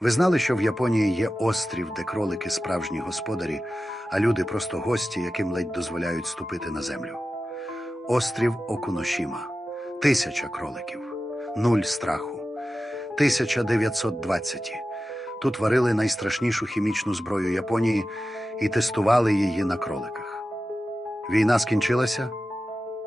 Ви знали, що в Японії є острів, де кролики справжні господарі, а люди просто гості, яким ледь дозволяють ступити на землю. Острів Окуношіма. Тисяча кроликів. Нуль страху. 1920. Тут варили найстрашнішу хімічну зброю Японії і тестували її на кроликах. Війна скінчилася.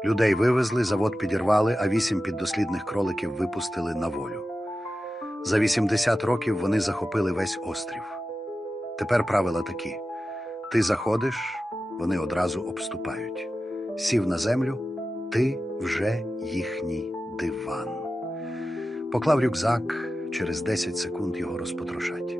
Людей вивезли, завод підірвали, а вісім піддослідних кроликів випустили на волю. За 80 років вони захопили весь острів. Тепер правила такі: ти заходиш, вони одразу обступають. Сів на землю, ти вже їхній диван. Поклав рюкзак, через 10 секунд його розпотрошать.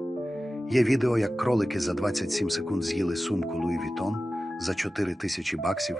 Є відео, як кролики за 27 секунд з'їли сумку Луї Вітон за 4 тисячі баксів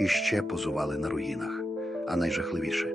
і ще позували на руїнах. А найжахливіше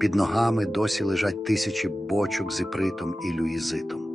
під ногами досі лежать тисячі бочок з іпритом і люїзитом.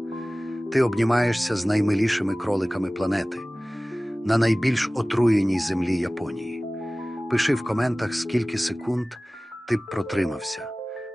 Ти обнімаєшся з наймилішими кроликами планети на найбільш отруєній землі Японії. Пиши в коментах, скільки секунд ти б протримався,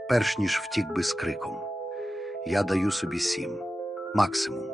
перш ніж втік би з криком. Я даю собі сім, максимум.